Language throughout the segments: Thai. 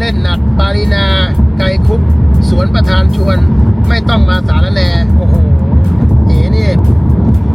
เล่นหนักปารีนา ไกรคุปสวนประธานชวน ไม่ต้องมาสารแหนโอ้โหเอ๋นี่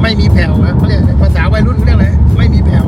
ไม่มีแผ่วครับเขาเรียกภาษาวัยรุ่นเขาเรียกอะไรไม่มีแผ่ว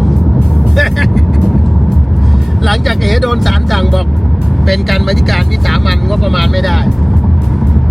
หลังจากเอ๋โดนศาลสั่งบอก เป็นการบริการวิสามันงบประมาณไม่ได้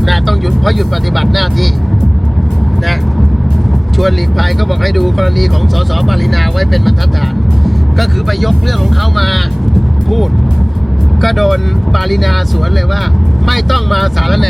นะต้องหยุดเพราะหยุดปฏิบัติหน้าที่นะชวนหลีกภัยก็บอกให้ดูกรณีของสสปารินาไว้เป็นบรรทัดฐาน ก็คือไปยกเรื่องของเขามาพูด ก็โดนปารินาสวนเลยว่า ไม่ต้องมาสารแน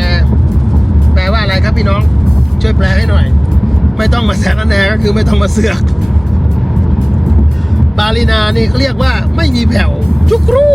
แปลว่าอะไรครับพี่น้อง ช่วยแปลให้หน่อย ไม่ต้องมาสารแนก็คือไม่ต้องมาเสือก ปารินานี่เขาเรียกว่าไม่มีแผ่วจุกรู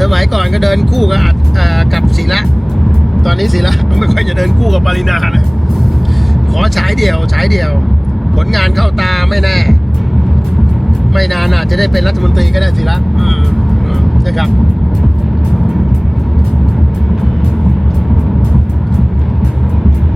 สมัยก่อนก็เดินคู่กับอัดกับศิระตอนนี้ศิระไม่ค่อยจะเดินคู่กับปารินาเลยขอฉายเดี่ยวฉายเดี่ยว ผลงานเข้าตาไม่แน่ ไม่นานอาจจะได้เป็นรัฐมนตรีก็ได้สิละอืม นะครับ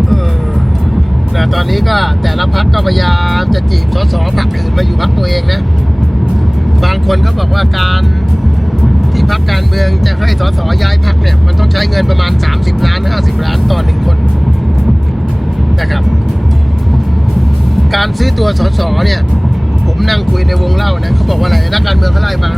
เออแต่ตอนนี้ก็แต่ละพักก็พยายามจะจีบสสพักอื่นมาอยู่พักตัวเองนะ บางคนก็บอกว่าการที่พักการเมืองจะให้สสย้ายพักเนี่ย มันต้องใช้เงินประมาณ 30 ล้าน 50 ล้านต่อหนึ่งคนนะครับ การซื้อตัวสสเนี่ย ผมนั่งคุยในวงเล่านะเขาบอกว่าอะไรนักการเมืองเขาไล่มา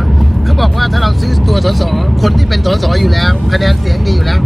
เขาบอกว่าถ้าเราซื้อตัวสสคนที่เป็นสสอยู่แล้วคะแนนเสียงดีอยู่แล้ว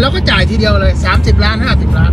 เราก็จ่ายทีเดียวเลย 30 ล้าน 50 ล้าน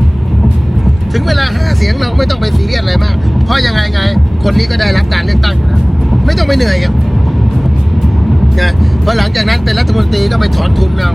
ถึงเวลาห้าเสียงเราไม่ต้องไปซีเรียสอะไรมาก เพราะยังไงไง คนนี้ก็ได้รับการเลือกตั้งอยู่แล้วไม่ต้องไปเหนื่อยครับนะพอหลังจากนั้นเป็นรัฐมนตรีก็ไปถอนทุนเอา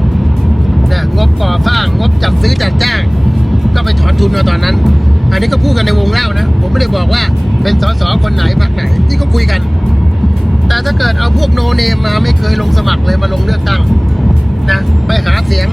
นะงบก่อสร้างงบจัดซื้อจัดจ้าง ก็ไปถอนทุนเอาตอนนั้น อันนี้ก็พูดกันในวงเล่านะ ผมไม่ได้บอกว่าเป็นสสคนไหนพรรคไหนที่ก็คุยกัน แต่ถ้าเกิดเอาพวกโนเนมมาไม่เคยลงสมัครเลยมาลงเลือกตั้งนะไปหาเสียง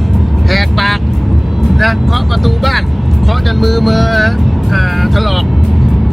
แหกปากนะเคาะประตูบ้านเคาะจนมือมือถลอก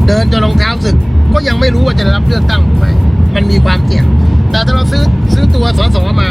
เดินจนรองเท้าสึก ก็ยังไม่รู้ว่าจะได้รับเลือกตั้งหรือไม่มันมีความเสี่ยง แต่ถ้าเราซื้อซื้อตัวสสมา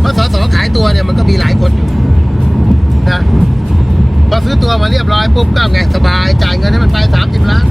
เพราะสสขายตัวเนี่ยมันก็มีหลายคนอยู่นะ พอซื้อตัวมาเรียบร้อยปุ๊บก็ไงสบายจ่ายเงินให้มันไปสามสิบล้าน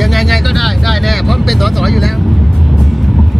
ยังไงไงก็ได้ได้แน่เพราะมันเป็นสสอยู่แล้ว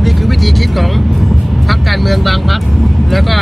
นี่คือวิธีคิดของพรรคการเมืองบางพรรคแล้วก็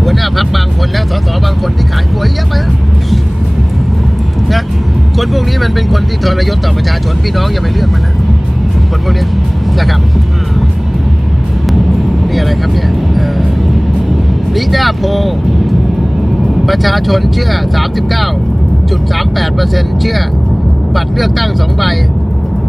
หัวหน้าพักบางคนแล้วสสบางคนที่ขายหวยเยอะไปนะนะคนพวกนี้มันเป็นคนที่ทรยศต่อประชาชนพี่น้องอย่าไปเลือกมันนะคนพวกนี้นะครับอืมนี่อะไรครับเนี่ยเอ่อนิดาโพล ประชาชนเชื่อ 39.38เปอร์เซ็นเชื่อ บัตรเลือกตั้งสองใบ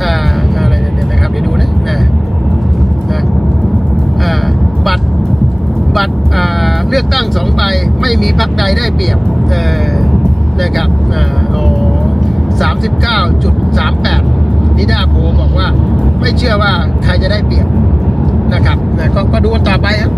อ่าอะไรเนี่ยนะครับเดี๋ยวดูนะอ่านะอ่าบัตรบัตรอ่าเลือกตั้งสองใบไม่มีพรรคใดได้เปรียบเออนะครับอ่าโอ้สามสิบเก้าจุดสามแปดนิดาโพบอกว่า ไม่เชื่อว่าใครจะได้เปรียบนะครับนะก็ก็ดูกันต่อไปครับ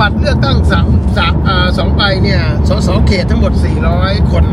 บัตรเลือกตั้งสามสามอ่าสองใบเนี่ยสสเขตทั้งหมด 400 คน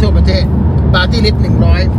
ทั่วประเทศปาร์ตี้ลิสต์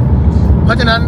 100เพราะฉะนั้น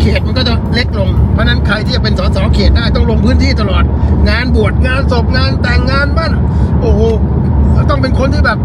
เขตมันก็จะเล็กลง เพราะฉะนั้นใครที่จะเป็นสสเขตได้ต้องลงพื้นที่ตลอด งานบวชงานศพงานแต่งงานบ้านโอ้โหต้องเป็นคนที่แบบ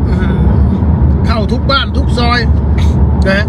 เข้าทุกบ้านทุกซอยนะ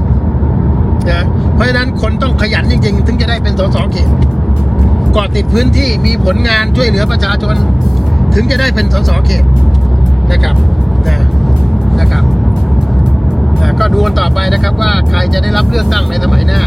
นะเพราะฉะนั้นคนต้องขยันจริง ๆ ถึงจะได้เป็นสสเขตเกาะติดพื้นที่มีผลงานช่วยเหลือประชาชน ถึงจะได้เป็นสสเขตนะครับนะนะครับอ่ก็ดูกันต่อไปนะครับว่าใครจะได้รับเลือกตั้งในสมัยหน้า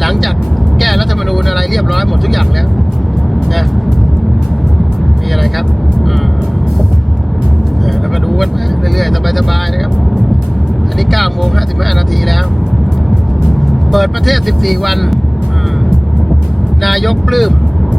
หลังจากแก้รัฐธรรมนูญอะไรเรียบร้อยหมดทุกอย่างแล้วนะมีอะไรครับอืมอ่แล้วก็ดูกันไปเรื่อยๆสบายๆนะครับ อันนี้9โมง55นาทีแล้ว เปิดประเทศ 14 วัน นายกปลื้ม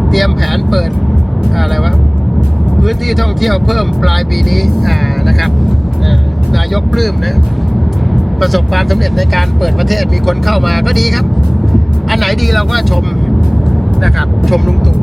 เตรียมแผนเปิดอะไรวะ พื้นที่ท่องเที่ยวเพิ่มปลายปีนี้อ่านะครับนายกปลื้มนะประสบความสำเร็จในการเปิดประเทศมีคนเข้ามาก็ดีครับ อันไหนดีเราก็ชมนะครับ ชมลุงตู่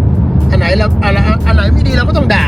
อันไหนเราอันอันไหนไม่ดีเราก็ต้องด่า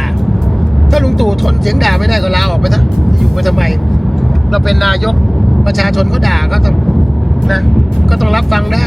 ถ้าลุงตู่ทนเสียงด่าไม่ได้ก็ลาออกไปซะอยู่ไปทำไม เราเป็นนายกประชาชนเขาด่าก็ต้องนะก็ต้องรับฟังได้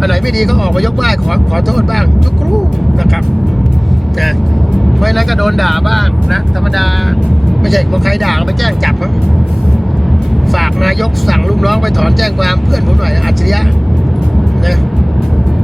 อันไหนไม่ดีก็ออกมายกไหว้ขอขอโทษบ้างจุกครูนะครับนะ ไม่นั้นก็โดนด่าบ้างนะ ธรรมดา ไม่ใช่พอใครด่าไปแจ้งจับครับฝากนายกสั่งลูกน้องไปถอนแจ้งความเพื่อนผมหน่อยอัจฉริยะนะ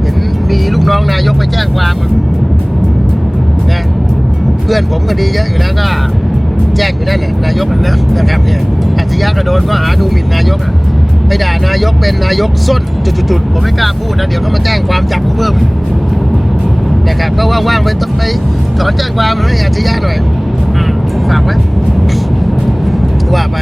เห็นมีลูกน้องนายกไปแจ้งความอะนะพื่อนผมก็ดีเยอะอยู่แล้วก็ แจ้งอยู่นั่นแหละนายกนะนะครับเนี่ยอัจฉริยะก็โดนก็หาดูหมิ่นนายกอะไปด่านายกเป็นนายกส้นจุดๆๆผมไม่กล้าพูดนะเดี๋ยวเขามาแจ้งความจับผมเพิ่ม นะครับก็ว่างๆไปไปถอนแจ้งความให้อัจฉริยะหน่อยฝากไว้ว่าไป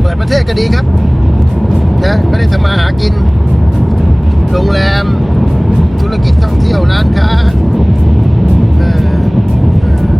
เปิดประเทศก็ดีครับ นะไม่ได้ทำมาหากิน โรงแรม ธุรกิจท่องเที่ยวร้านค้าเอ่อเอ่อ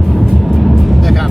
นะครับ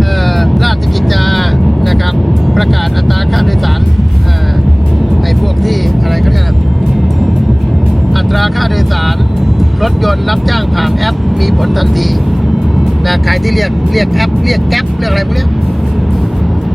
เอ่อราชกิจจานะครับ ประกาศอัตราค่าโดยสาร ที่อะไรก็ได้ยกนะอัตราค่าโดยสาร รถยนต์รับจ้างผ่านแอป มีผลทันทีนะใครที่เรียกเรียกแอป เรียกแก๊ปเรียกอะไรพวกเนี้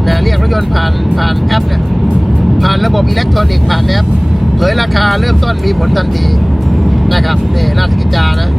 นะเรียกรถยนต์ผ่านผ่านแอปเนี่ยผ่านระบบอิเล็กทรอนิกส์ผ่านแอปเผยราคาเริ่มต้นมีผลทันทีนะครับนี่ราชกิจจานะ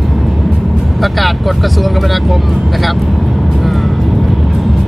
ประกาศกฎกระทรวงคมนาคมนะครับ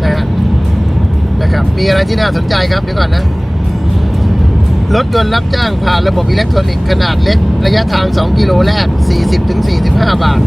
นะฮะนะครับ มีอะไรที่น่าสนใจครับเดี๋ยวก่อนนะ รถยนต์รับจ้างผ่านระบบอิเล็กทรอนิกส์ขนาดเล็ก ระยะทาง 2 กิโลแรก 40ถึง45 บาท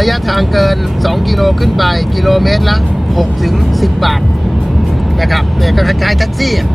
ระยะทางเกิน 2 กิโลขึ้นไป กิโลเมตรละ6ถึง10 บาท นะครับเนี่ยก็คล้ายๆแท็กซี่อะ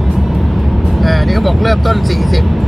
อ่านี่เขาบอกเริ่มต้น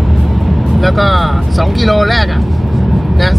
40 แล้วก็ 2 กิโลแรกอะนะ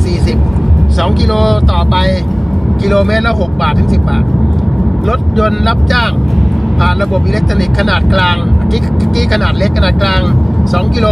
40 2 กิโลต่อไปกิโลเมตรละ 6 บาทถึง 10 บาท รถยนต์รับจ้างผ่านระบบอิเล็กทรอนิกส์ขนาดกลางเมื่อกี้เมื่อกี้ขนาดเล็กขนาดกลาง 2 กิโล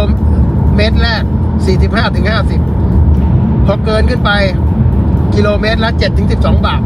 เมตรแรก 45ถึง50 พอเกินขึ้นไปกิโลเมตรละ7ถึง12 บาท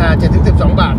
อ่า7ถึง12 บาท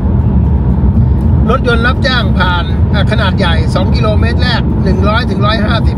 รถยนต์รับจ้างผ่านขนาดใหญ่ 2 กิโลเมตรแรก 100ถึง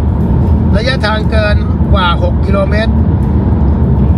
150 ระยะทางเกินกว่า 6 กิโลเมตร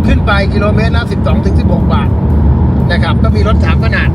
ขึ้นไปกิโลเมตรละ12ถึง16 บาท นะครับ ก็มีรถสามขนาด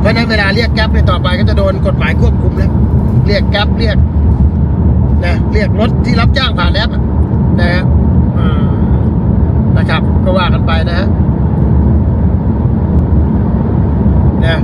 เพราะนั้นเวลาเรียกแก๊ปในต่อไปก็จะโดนกฎหมายควบคุมแล้ว เรียกแก๊ปเรียก นะเรียกรถที่รับจ้างผ่านแอปนะฮะนะครับ ก็ว่ากันไปนะฮะนะ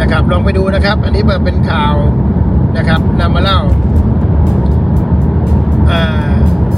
นะครับ ลองไปดูนะครับ อันนี้มาเป็นข่าวนะครับนำมาเล่าอ่า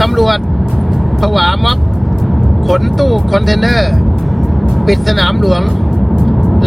ตำรวจผวาม็อบขนตู้คอนเทนเนอร์ ปิดสนามหลวง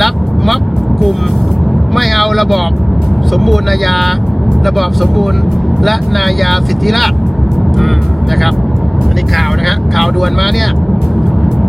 รับม็อบกลุ่ม ไม่เอาระบอบสมบูรณาญาระบอบสมบูรณ์ และนายาสิทธิราชนะครับ อันนี้ข่าวนะฮะข่าวด่วนมาเนี่ย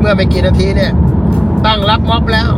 เมื่อไม่กี่นาทีเนี่ย ตั้งรับม็อบแล้ว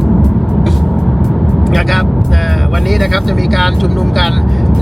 นะครับอ่วันนี้นะครับจะมีการชุมนุมกัน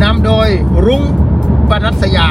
นำโดยรุ้งปนัสยา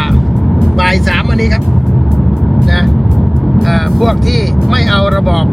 บ่ายสามวันนี้ครับนะอ่าพวกที่ไม่เอาระบอบ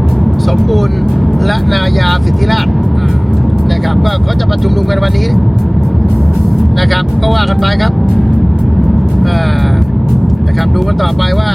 สมบูรณ์และนายาสิทธิราชนะครับ ก็เขาจะประชุมนุมกันวันนี้นะครับ ก็ว่ากันไปครับ นะครับดูกันต่อไปว่า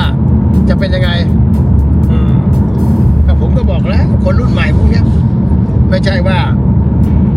จะเป็นยังไงอืมก็ผมก็บอกแล้วคนรุ่นใหม่พวกเนี้ยไม่ใช่ว่า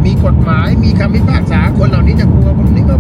มีกฎหมายมีคำพิพากษาคนเหล่านี้จะกลัวคนนี้ก็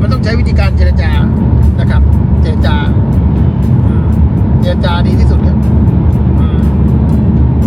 มันต้องใช้วิธีการเจรจานะครับ เจรจาอืมเจรจาดีที่สุดเนี่ยอืม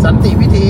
สันติวิธี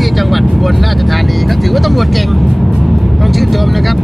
ที่จังหวัดอุบลราชธานีก็ถือว่าตำรวจเก่งต้องชื่นชมนะครับ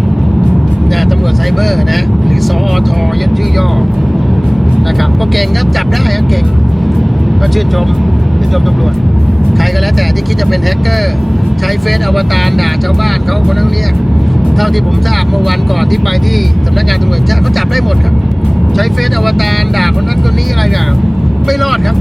นะตำรวจไซเบอร์นะ หรือสอทยันชื่อย่อนะครับก็เก่งครับจับได้ครับเก่ง ก็ชื่นชมชื่นชมตำรวจ ใครก็แล้วแต่ที่คิดจะเป็นแฮกเกอร์ ใช้เฟซอวตารด่าชาวบ้านเขาคนนั้นเนี่ยเท่าที่ผมทราบเมื่อวันก่อนที่ไปที่สำนักงานตำรวจชาติเขาจับได้หมดครับ ใช้เฟซอวตารด่าคนนั้นคนนี้อะไรเนี่ยไม่รอดครับ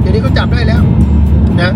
เดี๋ยวนี้เขาจับได้แล้วนะ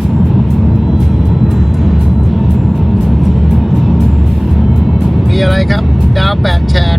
อะไรครับ ดาวแปดแฉก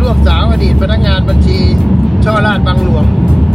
รวบสาวอดีตพนักงานบัญชี ช่อราชบางหลวง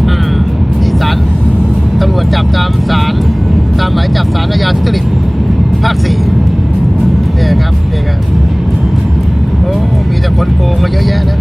อืมที่ศาลตำรวจจับตามศาลตามหมายจับศาลอาญาทุจริตภาคสี่เนี่ยครับเนี่ยครับโอ้มีแต่คนโกงมาเยอะแยะนะ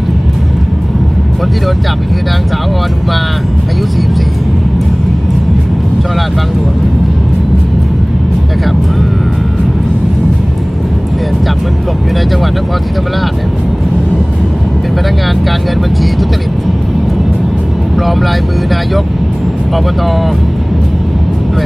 คนที่โดนจับคือนางสาวออนอุมาอายุ 44ช่อราชบางหลวงนะครับอืม นครศรีธรรมราชเนี่ยเป็นพนักงานการเงินบัญชีทุจริตปลอมลายมือนายกอบตแหม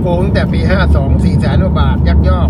โกงตั้งแต่ปี 52 4แสนกว่าบาท ยักยอก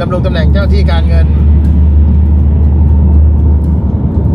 ดำรงตำแหน่งเจ้าที่การเงิน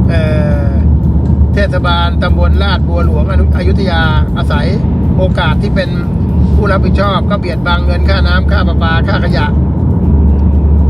เเทศบาลตำบลลาดบัวหลวงอนุอยุธยาอาศัยโอกาสที่เป็น ผู้รับผิดชอบก็เบียดบังเงินค่าน้ำค่าประปาค่าขยะ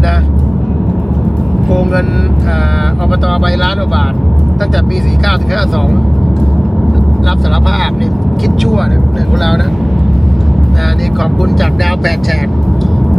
นะโกงเงินอบตไปล้านกว่าบาท ตั้งแต่ปี49ถึง52 รับสารภาพนี่คิดชั่วเนี่ยเนี่ยของเรานะนะนี่ขอบคุณจากดาวแปดแฉก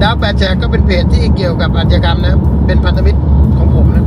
ดาวแปดแฉกก็เป็นเพจที่เกี่ยวกับอาชญากรรมนะ เป็นพันธมิตรของผมนะ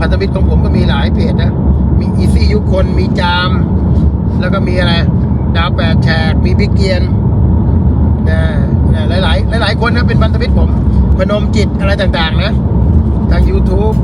พันธมิตรของผมก็มีหลายเพจนะ มีอีซี่ยุคน มีจาม แล้วก็มีอะไร ดาวแปดแฉกมีบิ๊กเกียนนะนะหลายๆหลายๆคนนะเป็นพันธมิตรผม พนมจิตอะไรต่างๆนะ ทาง YouTube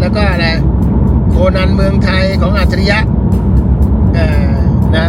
แล้วก็อะไรโคนันเมืองไทยของอัจฉริยะเอ่อนะ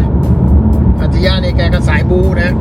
อัจฉริยะนี่แกก็สายบูนะ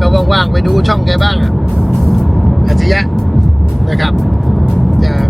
ก็ว่างๆไปดูช่องแกบ้างอะอัจฉริยะนะครับ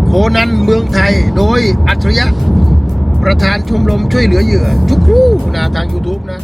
โคนันเมืองไทยโดยอัจฉริยะ ประธานชมรมช่วยเหลือเหยื่อทุกครู่นะทาง YouTube นะ